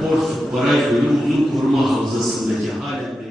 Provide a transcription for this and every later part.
Porsuk Baraj Gölü Uzun Koruma Havzası'ndaki halen.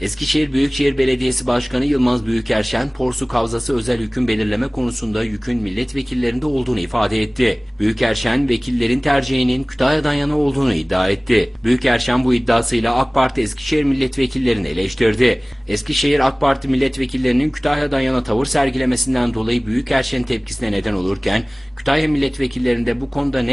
Eskişehir Büyükşehir Belediyesi Başkanı Yılmaz Büyükerşen, Porsuk Havzası özel hüküm belirleme konusunda yükün milletvekillerinde olduğunu ifade etti. Büyükerşen, vekillerin tercihinin Kütahya'dan yana olduğunu iddia etti. Büyükerşen bu iddiasıyla AK Parti Eskişehir milletvekillerini eleştirdi. Eskişehir AK Parti milletvekillerinin Kütahya'dan yana tavır sergilemesinden dolayı Büyükerşen'in tepkisine neden olurken, Kütahya milletvekillerinde bu konuda ne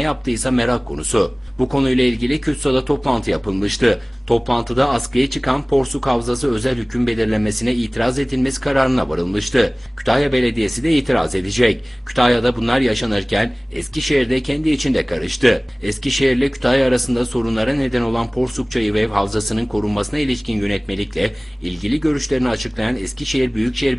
yaptıysa merak konusu. Bu konuyla ilgili Kütsa'da toplantı yapılmıştı. Toplantıda askıya çıkan Porsuk Havzası özel hüküm belirlemesine itiraz edilmesi kararına varılmıştı. Kütahya Belediyesi de itiraz edecek. Kütahya'da bunlar yaşanırken Eskişehir'de kendi içinde karıştı. Eskişehir ile Kütahya arasında sorunlara neden olan Porsuk Çayı ve Havzası'nın korunmasına ilişkin yönetmelikle ilgili görüşlerini açıklayan Eskişehir Büyükşehir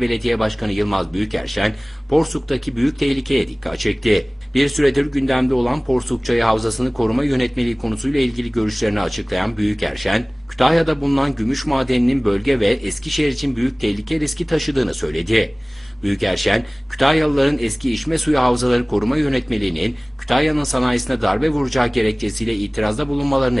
Belediye Başkanı Yılmaz Büyükerşen, Porsuk'taki büyük tehlikeye dikkat çekti. Bir süredir gündemde olan Porsuk Çayı Havzası'nı koruma yönetmeliği konusuyla ilgili görüşlerini açıklayan Büyükerşen, Kütahya'da bulunan gümüş madeninin bölge ve Eskişehir için büyük tehlike riski taşıdığını söyledi. Büyükerşen, Kütahyalıların eski içme suyu havzaları koruma yönetmeliğinin Kütahya'nın sanayisine darbe vuracağı gerekçesiyle itirazda bulunmalarını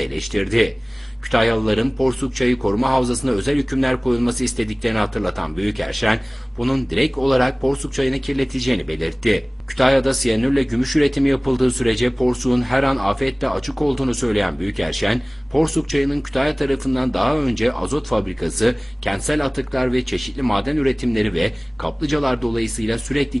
eleştirdi. Kütahyalıların Porsuk Çayı Koruma Havzası'na özel hükümler koyulması istediklerini hatırlatan Büyükerşen, bunun direkt olarak Porsuk Çayı'nı kirleteceğini belirtti. Kütahya'da siyanürle gümüş üretimi yapıldığı sürece Porsuk'un her an afetle açık olduğunu söyleyen Büyükerşen, Porsuk Çayı'nın Kütahya tarafından daha önce azot fabrikası, kentsel atıklar ve çeşitli maden üretimleri ve kaplıcalar dolayısıyla sürekli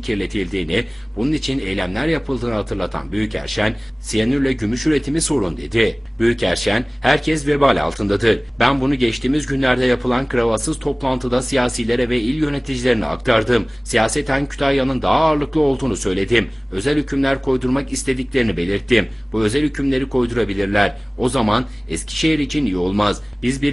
kirletildiğini, bunun için eylemler yapıldığını hatırlatan Büyükerşen, siyanürle gümüş üretimi sorun dedi. Büyükerşen, herkes vebal altındadır. Ben bunu geçtiğimiz günlerde yapılan kravatsız toplantıda siyasilere ve il yöneticilerine aktardım. Siyaseten Kütahya'nın daha ağırlıklı olduğunu söyledim. Özel hükümler koydurmak istediklerini belirttim. Bu özel hükümleri koydurabilirler. O zaman Eskişehir için iyi olmaz. Biz bir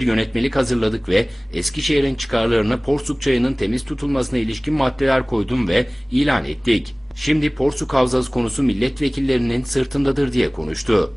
yönetmelik hazırladık ve Eskişehir'in çıkarlarını Porsuk çayının temiz tutulmasına ilişkin maddeler koydum ve ilan ettik. Şimdi Porsuk Havzası konusu milletvekillerinin sırtındadır diye konuştu.